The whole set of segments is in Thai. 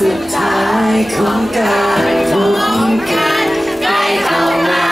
สุดท้ายของการพบกันใกล้เข้ามา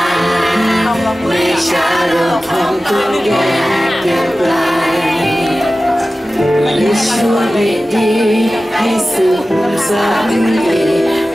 ไม่ช้าเราคงต้องแยกกันไปและช่วยไม่ดีให้สุขสันต์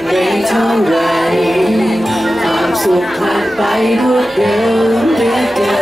ไม่เท่าไรความสุขผ่านไปรวดเร็วเหลือเกิ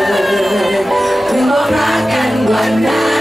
นเพิ่งบอกรักกันวันนั้น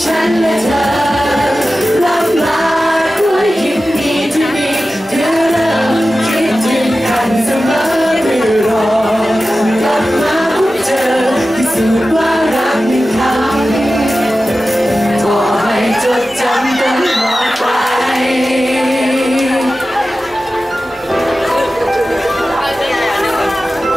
ใจ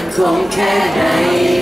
มันคงแค่ไหน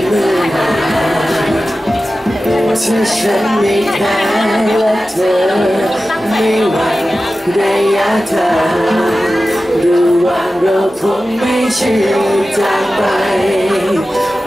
เมื่อนานถ้าฉันไม่แพ้และเธอไม่หวั่นระยะทางดูว่าเราคงไม่เชื่อจางไป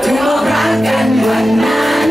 ถึงบอกรักกันวันนั้น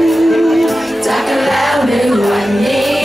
จากกันแล้วในวันนี้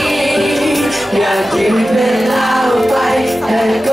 อยากยืนเวลาไปแต่ก็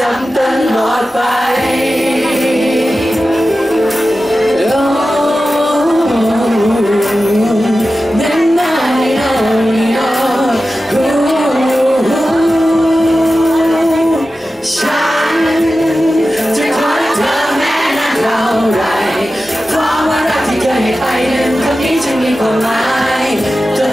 จดจ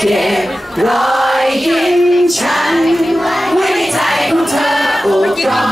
เก็บรอยยิ้มฉัน ไว้ในใจของเธอโอบกอ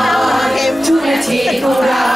ดทุกนาทีของเรา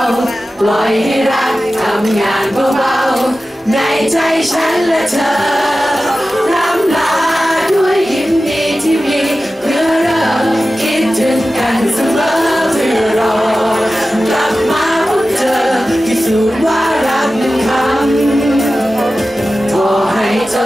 ปล่อยให้รักทำงานเบาๆในใจฉันและเธอ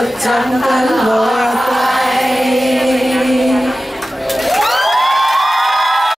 took the Lord.